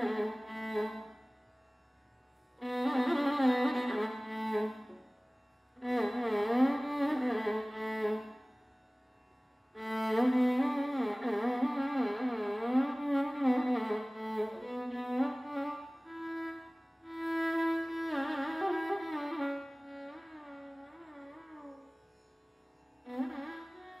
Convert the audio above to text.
Mm-hmm.